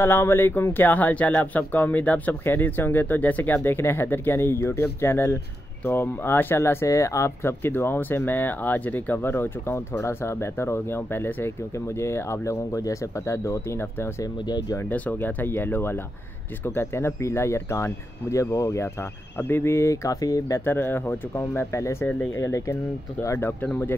असलकुम क्या हाल चाल है आप सबका? उम्मीद आप सब खैरियत से होंगे। तो जैसे कि आप देख रहे हैं हैदर की यानी यूट्यूब चैनल तो माशाल्लाह से आप सबकी दुआओं से मैं आज रिकवर हो चुका हूँ। थोड़ा सा बेहतर हो गया हूँ पहले से क्योंकि मुझे आप लोगों को जैसे पता है दो तीन हफ्तों से मुझे जॉइंडस हो गया था येलो वाला जिसको कहते हैं ना पीला यरकान मुझे वो हो गया था। अभी भी काफ़ी बेहतर हो चुका हूँ मैं पहले से ले, लेकिन डॉक्टर ने मुझे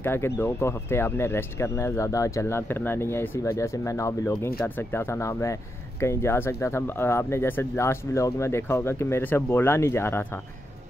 कहा कि दो को हफ़्ते आपने रेस्ट करना है ज़्यादा चलना फिरना नहीं है। इसी वजह से मैं ना ब्लॉगिंग कर सकता था ना मैं कहीं जा सकता था। आपने जैसे लास्ट व्लॉग में देखा होगा कि मेरे से बोला नहीं जा रहा था।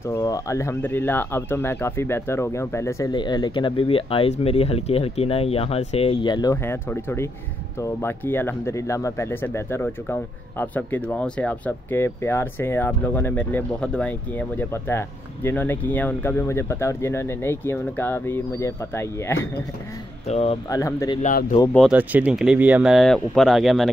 तो अल्हम्दुलिल्लाह अब तो मैं काफ़ी बेहतर हो गया हूँ पहले से ले, लेकिन अभी भी आइज़ मेरी हल्की हल्की ना यहाँ से येलो हैं थोड़ी थोड़ी तो बाकी अल्हम्दुलिल्लाह, मैं पहले से बेहतर हो चुका हूँ। आप सबकी दुआओं से, आप सबके प्यार से, आप लोगों ने मेरे लिए बहुत दुआएँ की हैं, मुझे पता है। जिन्होंने की हैं, उनका भी मुझे पता है, और जिन्होंने नहीं की उनका भी मुझे पता ही है। तो अल्हम्दुलिल्लाह, धूप बहुत अच्छी निकली हुई है, मैं ऊपर आ गया, मैंने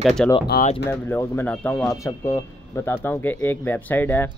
कहा, चलो, आज मैं ब्लॉग बनाता हूँ, आप सबको बताता हूँ कि एक वेबसाइट है,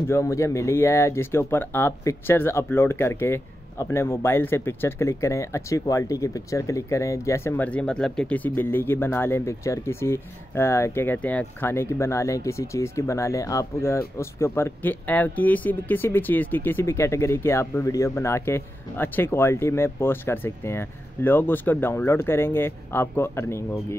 जो मुझे मिली है, जिसके ऊपर आप पिक्चर्स अपलोड करके अपने मोबाइल से पिक्चर क्लिक करें अच्छी क्वालिटी की पिक्चर क्लिक करें जैसे मर्ज़ी मतलब कि किसी बिल्ली की बना लें पिक्चर किसी क्या कहते हैं खाने की बना लें किसी चीज़ की बना लें आप उसके ऊपर कि, किसी भी किसी भी चीज़ की किसी भी कैटेगरी की आप वीडियो बना के अच्छी क्वालिटी में पोस्ट कर सकते हैं। लोग उसको डाउनलोड करेंगे, आपको अर्निंग होगी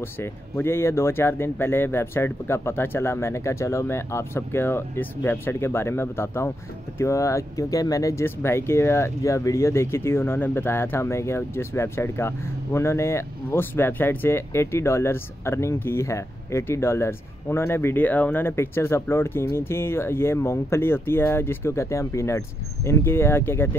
उससे। मुझे ये दो चार दिन पहले वेबसाइट का पता चला, मैंने कहा, चलो मैं आप सबके इस वेबसाइट के बारे में बताता हूँ। क्यों, क्योंकि मैंने जिस भाई की जो वीडियो देखी थी, उन्होंने बताया था मैं जिस वेबसाइट का, उन्होंने उस वेबसाइट से एटी डॉलर्स अर्निंग की है। 80 डॉलर्स। उन्होंने वीडियो उन्होंने पिक्चर्स अपलोड की हुई थी। ये मूंगफली होती है, जिसको कहते हैं हम पीनट्स इनकी क्या कहते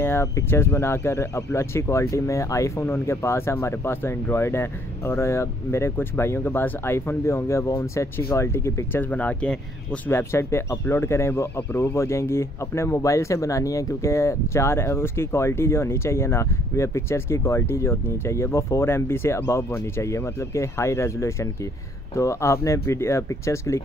हैं पिक्चर्स बनाकर अपलो, अच्छी क्वालिटी में आईफोन उनके पास है, हमारे पास तो एंड्रॉयड है। और मेरे कुछ भाइयों के पास आईफोन भी होंगे, वो उनसे अच्छी क्वालिटी की पिक्चर्स बना के उस वेबसाइट पे अपलोड करें, वो अप्रूव हो जाएँगी। अपने मोबाइल से बनानी है, क्योंकि चार उसकी क्वालिटी जो होनी चाहिए ना वो पिक्चर्स की क्वालिटी जो होनी चाहिए, वो फ़ोर एम से अबव होनी चाहिए मतलब कि हाई रेजोल्यूशन की। तो आपने पिक्चर्स क्लिक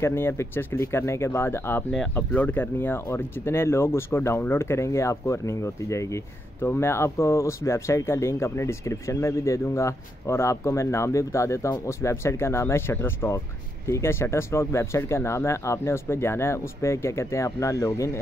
करनी है। पिक्चर्स क्लिक करने के बाद आपने अपलोड करनी है और जितने लोग उसको डाउनलोड करेंगे, आपको अर्निंग होती जाएगी। तो मैं आपको उस वेबसाइट का लिंक अपने डिस्क्रिप्शन में भी दे दूँगा और आपको मैं नाम भी बता देता हूँ। उस वेबसाइट का नाम है शटर स्टॉक ठीक है शटर स्टॉक वेबसाइट का नाम है। आपने उस पर जाना है, उस पर क्या कहते हैं, अपना लॉगिन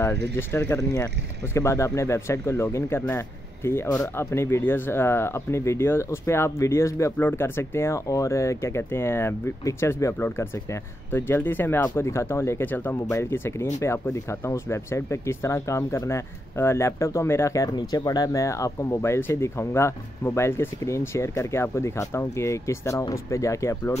रजिस्टर करनी है। उसके बाद आपने वेबसाइट को लॉगिन करना है। थी और अपनी वीडियोस अपनी वीडियो उस पर आप वीडियोस भी अपलोड कर सकते हैं और क्या कहते हैं पिक्चर्स भी अपलोड कर सकते हैं। तो जल्दी से मैं आपको दिखाता हूँ, लेके चलता हूँ मोबाइल की स्क्रीन पे, आपको दिखाता हूँ उस वेबसाइट पे किस तरह काम करना है। लैपटॉप तो मेरा खैर नीचे पड़ा है, मैं आपको मोबाइल से दिखाऊँगा। मोबाइल की स्क्रीन शेयर करके आपको दिखाता हूँ कि किस तरह उस पर जाके अपलोड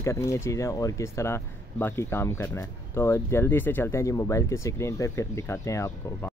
करनी है चीज़ें और किस तरह बाकी काम करना है। तो जल्दी से चलते हैं जी मोबाइल की स्क्रीन पर फिर दिखाते हैं आपको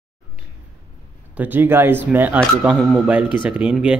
तो जी गाइस मैं आ चुका हूँ मोबाइल की स्क्रीन पे।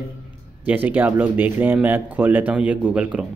जैसे कि आप लोग देख रहे हैं, मैं खोल लेता हूँ, ये गूगल क्रोम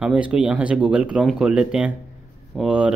हम इसको यहाँ से गूगल क्रोम खोल लेते हैं और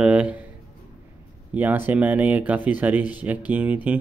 यहाँ से मैंने ये काफ़ी सारी चेक की हुई थी।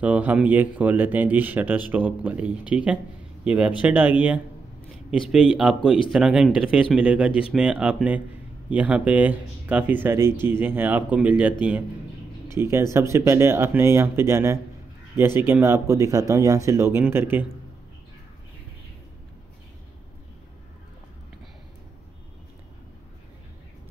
तो हम ये खोल लेते हैं जी शटर स्टॉक वाली, ठीक है? ये वेबसाइट आ गई है। इस पर आपको इस तरह का इंटरफेस मिलेगा जिसमें आपने यहाँ पे काफ़ी सारी चीज़ें हैं, आपको मिल जाती हैं। ठीक है? सबसे पहले आपने यहाँ पे जाना है। जैसे कि मैं आपको दिखाता हूँ यहाँ से लॉगिन करके।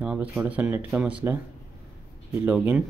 यहाँ पर थोड़ा सा नेट का मसला है ये लॉगिन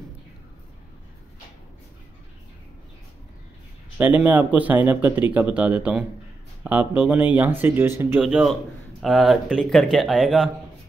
पहले मैं आपको साइन अप का तरीका बता देता हूँ। आप लोगों ने यहाँ से जो जो जो आ, क्लिक करके आएगा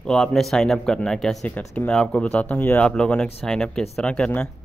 वो आपने साइन अप करना है कैसे करके मैं आपको बताता हूँ ये आप लोगों ने साइन अप किस तरह करना है।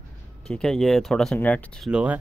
ठीक है, ये थोड़ा सा नेट स्लो है।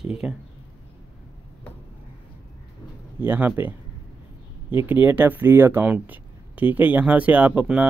ठीक है। यहाँ पे, ये क्रिएट है फ्री अकाउंट ठीक है। यहाँ से आप अपना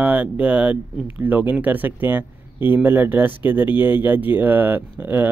लॉगिन कर सकते हैं। ईमेल एड्रेस के ज़रिए या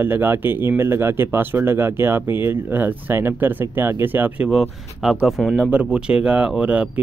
लगा के, ईमेल लगा के, पासवर्ड लगा के आप ये साइन अप कर सकते हैं। आगे से आपसे वो आपका फ़ोन नंबर पूछेगा और आपकी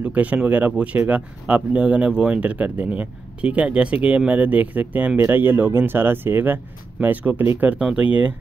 लोकेशन वगैरह पूछेगा। आप लोगों ने वो इंटर कर देनी है। ठीक है? जैसे कि ये मेरे देख सकते हैं, मेरा ये लॉगिन सारा सेव है। मैं इसको क्लिक करता हूँ तो ये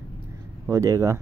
हो जाएगा।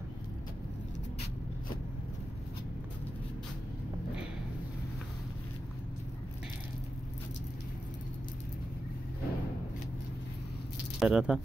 कर रहा था।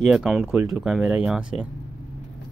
ये अकाउंट खुल चुका है मेरा यहाँ से।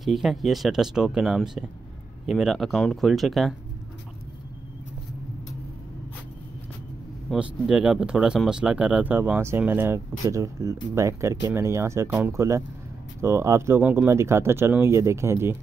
ठीक है? ये शटर स्टॉक के नाम से। ये मेरा अकाउंट खुल चुका है। उस जगह पे थोड़ा सा मसला कर रहा था। वहाँ से मैंने फिर बैक करके मैंने यहाँ से अकाउंट खोला तो आप लोगों को मैं दिखाता चलूँ। ये देखें जी।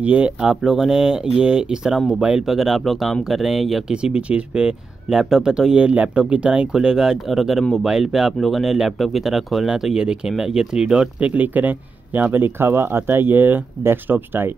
ये आप लोगों ने ये इस तरह मोबाइल पर अगर आप लोग काम कर रहे हैं या किसी भी चीज़ पे लैपटॉप पे तो ये लैपटॉप की तरह ही खुलेगा और अगर मोबाइल पे आप लोगों ने लैपटॉप की तरह खोलना है तो ये देखिए, मैं ये थ्री डॉट पे क्लिक करें, यहाँ पे लिखा हुआ आता है ये डेस्कटॉप स्टाइल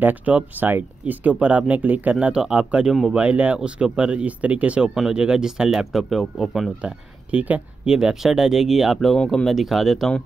डेस्कटॉप साइट इसके ऊपर आपने क्लिक करना तो आपका जो मोबाइल है उसके ऊपर इस तरीके से ओपन हो जाएगा जिस तरह लैपटॉप पे ओपन होता है, ठीक है? ये वेबसाइट आ जाएगी, आप लोगों को मैं दिखा देता हूँ,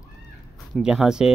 यहाँ से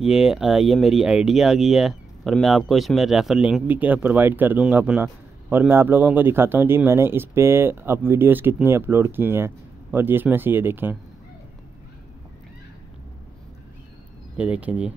ये ये मेरी आईडी आ गई है और मैं आपको इसमें रेफ़र लिंक भी प्रोवाइड कर दूँगा अपना। और मैं आप लोगों को दिखाता हूँ जी मैंने इस पर अब वीडियोस कितनी अपलोड की हैं। और जिसमें से ये देखें। ये देखें जी।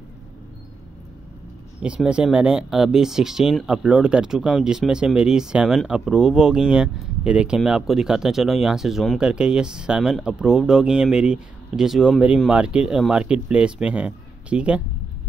इसमें से मैंने अभी सिक्सटीन अपलोड कर चुका हूँ, जिसमें से मेरी सेवन अप्रूव हो गई हैं। ये देखें, मैं आपको दिखाता चलो यहाँ से जूम करके ये सेवन अप्रूव्ड हो गई हैं मेरी, जिस वो मेरी मार्केट मार्केट प्लेस पे हैं। ठीक है?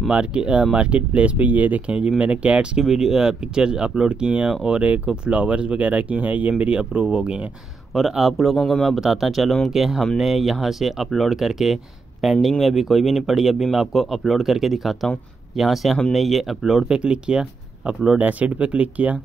मार्केट मार्केट प्लेस पे ये देखें जी, मैंने कैट्स की वीडियो पिक्चर्स अपलोड की हैं और एक फ्लावर्स वगैरह की हैं, ये मेरी अप्रूव हो गई हैं। और आप लोगों को मैं बताता चलूँ कि हमने यहाँ से अपलोड करके पेंडिंग में अभी कोई भी नहीं पड़ी, अभी मैं आपको अपलोड करके दिखाता हूँ। यहाँ से हमने ये अपलोड पे क्लिक किया अपलोड एसिड पे क्लिक किया,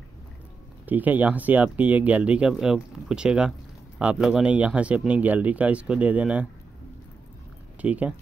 ठीक है? यहाँ से आपकी ये गैलरी का पूछेगा, आप लोगों ने यहाँ से अपनी गैलरी का इसको दे देना है, ठीक है?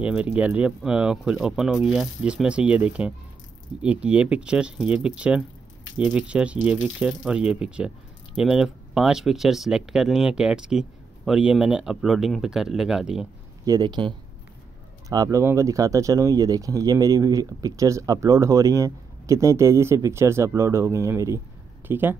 ये मेरी गैलरी खुल, ओपन हो गई है, जिसमें से ये देखें। एक ये पिक्चर ये पिक्चर ये पिक्चर ये पिक्चर और ये पिक्चर। ये मैंने पाँच पिक्चर सेलेक्ट कर ली हैं कैट्स की और ये मैंने अपलोडिंग पे कर, लगा दी है। ये देखें, आप लोगों को दिखाता चलूँ, ये देखें, ये मेरी पिक्चर्स अपलोड हो रही हैं। कितनी तेज़ी से पिक्चर्स अपलोड हो गई हैं मेरी, ठीक है?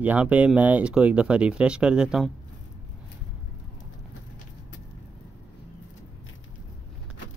यहाँ पे मैं इसको एक दफ़ा रिफ़्रेश कर देता हूँ।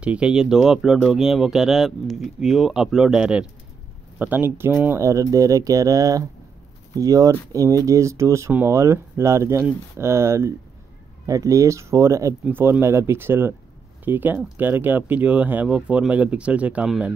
ठीक है, ये दो अपलोड हो गई हैं, वो कह रहा है व्यू अपलोड एरर पता नहीं क्यों एरर दे रहा, कह रहा है your image is too small larger at least four four mega pixel ठीक है, कह रहा कि आपकी जो है वो फोर मेगा पिक्सल से कम है,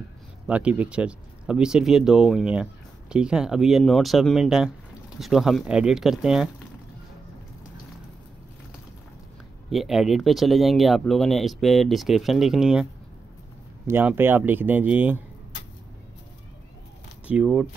बाकी पिक्चर्स अभी सिर्फ़ ये दो हुई हैं। ठीक है, अभी ये नोट सबमिट है, इसको हम एडिट करते हैं। ये एडिट पे चले जाएँगे। आप लोगों ने इस पर डिस्क्रिप्शन लिखनी है। यहाँ पे आप लिख दें जी क्यूट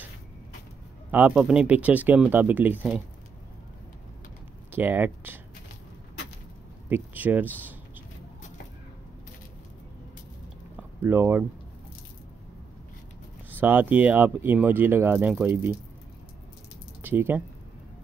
आप अपनी पिक्चर्स के मुताबिक लिख दें। कैट पिक्चर्स अपलोड साथ ये आप इमोजी लगा दें कोई भी। ठीक है?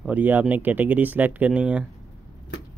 और ये आपने कैटेगरी सेलेक्ट करनी है।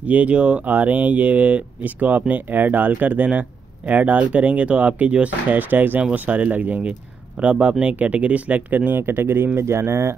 ये जो आ रहे हैं, ये इसको आपने ऐड डाल कर देना है। ऐड डाल करेंगे तो आपके जो हैश टैग्स हैं, वो सारे लग जाएँगे। और अब आपने कैटेगरी सेलेक्ट करनी है। कैटेगरी में जाना है,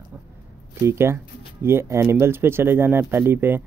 ठीक है? ये एनिमल्स पे चले जाना है पहली पे।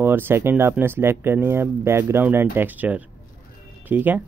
और सेकंड आपने सेलेक्ट करनी है बैकग्राउंड एंड टेक्सचर ठीक है?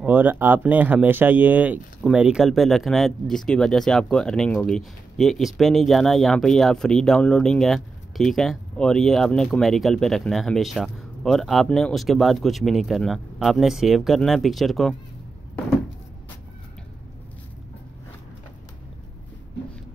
और आपने हमेशा ये कुमेरिकल पे रखना है, जिसकी वजह से आपको अर्निंग होगी। ये इस पर नहीं जाना, यहाँ पे ये आप फ्री डाउनलोडिंग है। ठीक है? और ये आपने कोमेरिकल पे रखना है हमेशा। और आपने उसके बाद कुछ भी नहीं करना। आपने सेव करना है पिक्चर को।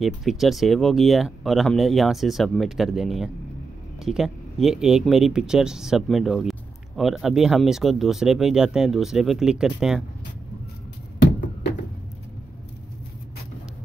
ये पिक्चर सेव हो गई है और हमने यहाँ से सबमिट कर देनी है। ठीक है? ये एक मेरी पिक्चर सबमिट होगी और अभी हम इसको दूसरे पे जाते हैं, दूसरे पे क्लिक करते हैं।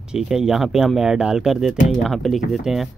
ठीक है? यहाँ पे हम ऐड डाल कर देते हैं, यहाँ पे लिख देते हैं।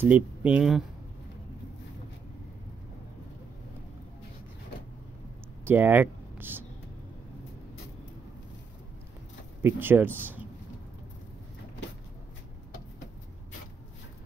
Sleeping. कैट्स पिक्चर्स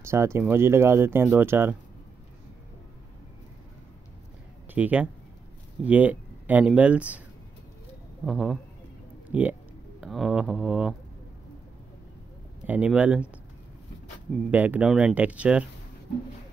साथ ही मोजी लगा देते हैं दो चार ठीक है? ये एनिमल्स ओहो। ये ओहो। एनिमल बैकग्राउंड एंड टेक्सचर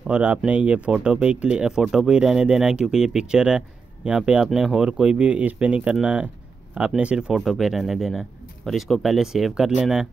और आपने ये फ़ोटो पे ही फ़ोटो पे ही रहने देना है क्योंकि ये पिक्चर है। यहाँ पे आपने और कोई भी इस पर नहीं करना है। आपने सिर्फ़ फ़ोटो पे रहने देना है। और इसको पहले सेव कर लेना है।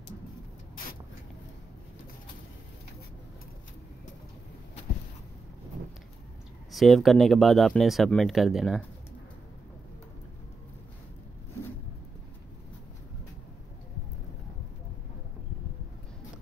सेव करने के बाद आपने सबमिट कर देना है।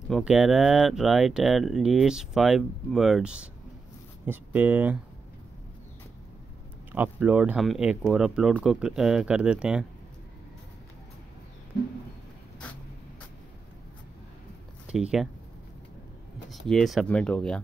वो कह रहा है right at least five words इस पर अपलोड हम एक और अपलोड को कर देते हैं। ठीक है। ये सबमिट हो गया।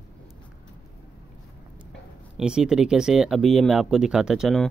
इसी तरीके से अभी ये मैं आपको दिखाता चलूँ।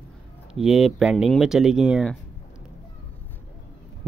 ये पेंडिंग में चली गई हैं।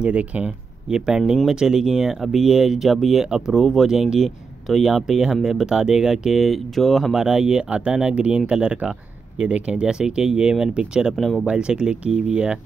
ये देखें। ये पेंडिंग में चली गई हैं। अभी ये जब ये अप्रूव हो जाएँगी तो यहाँ पे ये हमें बता देगा कि जो हमारा ये आता है ना ग्रीन कलर का, ये देखें, जैसे कि ये मैंने पिक्चर अपने मोबाइल से क्लिक की हुई है,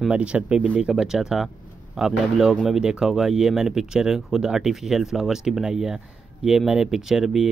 हमारी छत पे बिल्ली का बच्चा था। आपने ब्लॉग में भी देखा होगा, ये मैंने पिक्चर खुद आर्टिफिशियल फ्लावर्स की बनाई है। ये मैंने पिक्चर भी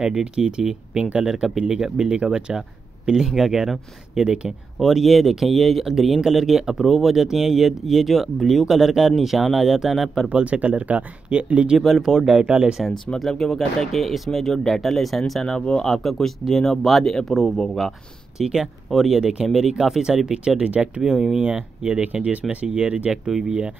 एडिट की थी पिंक कलर का बिल्ली का बिल्ली का बच्चा। बिल्ली का कह रहा हूँ, ये देखें। और ये देखें, ये ग्रीन कलर की अप्रूव हो जाती हैं, ये ये जो ब्लू कलर का निशान आ जाता है ना, पर्पल से कलर का, ये एलिजिबल फॉर डाटा लाइसेंस मतलब कि वो कहता है कि इसमें जो डाटा लाइसेंस है ना, वो आपका कुछ दिनों बाद अप्रूव होगा। ठीक है? और ये देखें, मेरी काफ़ी सारी पिक्चर रिजेक्ट भी हुई हुई हैं। ये देखें, जिसमें से ये रिजेक्ट हुई हुई है,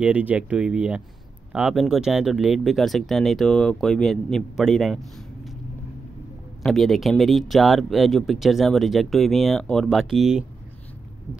ये रिजेक्ट हुई हुई है। आप इनको चाहें तो डिलीट भी कर सकते हैं, नहीं तो कोई भी नहीं पड़ी रहें। अब ये देखें, मेरी चार जो पिक्चर्स हैं वो रिजेक्ट हुई हुई हैं और बाकी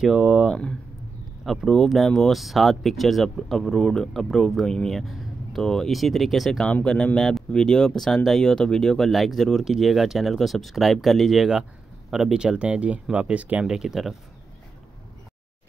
जो अप्रूव्ड हैं वो सात पिक्चर्स अप्रूव्ड अप्रूव्ड हुई हुई हैं। तो इसी तरीके से काम करने। मैं वीडियो पसंद आई हो तो वीडियो को लाइक ज़रूर कीजिएगा, चैनल को सब्सक्राइब कर लीजिएगा और अभी चलते हैं जी वापस कैमरे की तरफ़।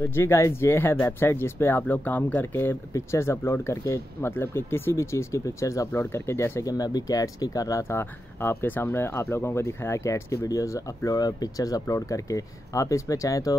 तो जी गाइज़ ये है वेबसाइट जिस पे आप लोग काम करके पिक्चर्स अपलोड करके मतलब कि किसी भी चीज़ की पिक्चर्स अपलोड करके, जैसे कि मैं अभी कैट्स की कर रहा था, आपके सामने आप लोगों को दिखाया कैट्स की वीडियोस अपलोड पिक्चर्स अपलोड करके। आप इस पर चाहें तो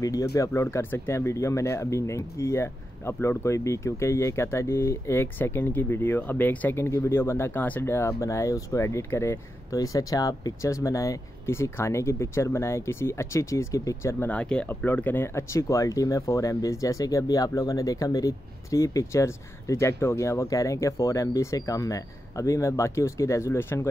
वीडियो भी अपलोड कर सकते हैं। वीडियो मैंने अभी नहीं की है अपलोड कोई भी, क्योंकि ये कहता है जी एक सेकंड की वीडियो अब एक सेकंड की वीडियो बंदा कहाँ से बनाए, उसको एडिट करे। तो इससे अच्छा आप पिक्चर्स बनाएँ, किसी खाने की पिक्चर बनाएँ, किसी अच्छी चीज़ की पिक्चर बना के अपलोड करें अच्छी क्वालिटी में फ़ोर एम जैसे कि अभी आप लोगों ने देखा, मेरी थ्री पिक्चर्स रिजेक्ट हो गई हैं। वो कह रहे हैं कि फ़ोर एम से कम है। अभी मैं बाकी उसकी रेजोल्यूशन को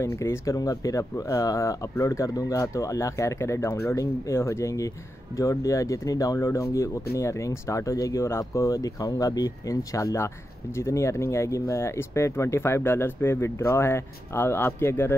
इंक्रीज़ करूँगा, फिर अपलोड कर दूँगा। तो अल्लाह खैर करे डाउनलोडिंग हो जाएँगी। जो, जितनी डाउनलोड होंगी, उतनी अर्निंग स्टार्ट हो जाएगी और आपको दिखाऊँगा भी इन जितनी अर्निंग आएगी मैं इस पर ट्वेंटी फाइव डॉलर्स पे विड्रॉ है। आ, आपकी अगर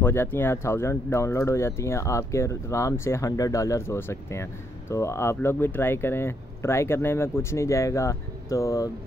हो जाती हैं थाउज़ेंड डाउनलोड हो जाती हैं आपके आराम से हंड्रेड डॉलर्स हो सकते हैं। तो आप लोग भी ट्राई करें। ट्राई करने में कुछ नहीं जाएगा। तो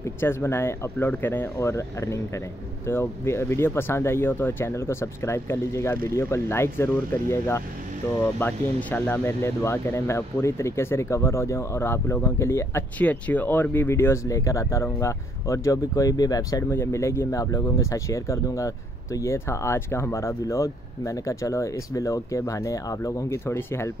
पिक्चर्स बनाएँ अपलोड करें और अर्निंग करें। तो वीडियो पसंद आई हो तो चैनल को सब्सक्राइब कर लीजिएगा। वीडियो को लाइक ज़रूर करिएगा। तो बाकी इन मेरे लिए दुआ करें, मैं पूरी तरीके से रिकवर हो जाऊँ और आप लोगों के लिए अच्छी अच्छी और भी वीडियोज़ लेकर आता रहूँगा और जो भी कोई भी वेबसाइट मुझे मिलेगी, मैं आप लोगों के साथ शेयर कर दूँगा। तो ये था आज का हमारा ब्लॉग मैंने कहा, चलो, इस ब्लॉग के बहाने आप लोगों की थोड़ी सी हेल्प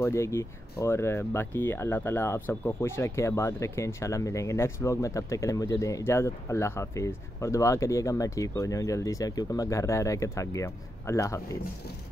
हो जाएगी और बाकी अल्लाह ताला आप सबको खुश रखे, आबाद रखे, इंशाल्लाह मिलेंगे नेक्स्ट ब्लॉग में। तब तक के लिए मुझे दें इजाज़त, अल्लाह हाफिज़ और दुआ करिएगा, मैं ठीक हो जाऊँ जल्दी से क्योंकि मैं घर रह रह के थक गया हूँ। अल्लाह हाफिज़।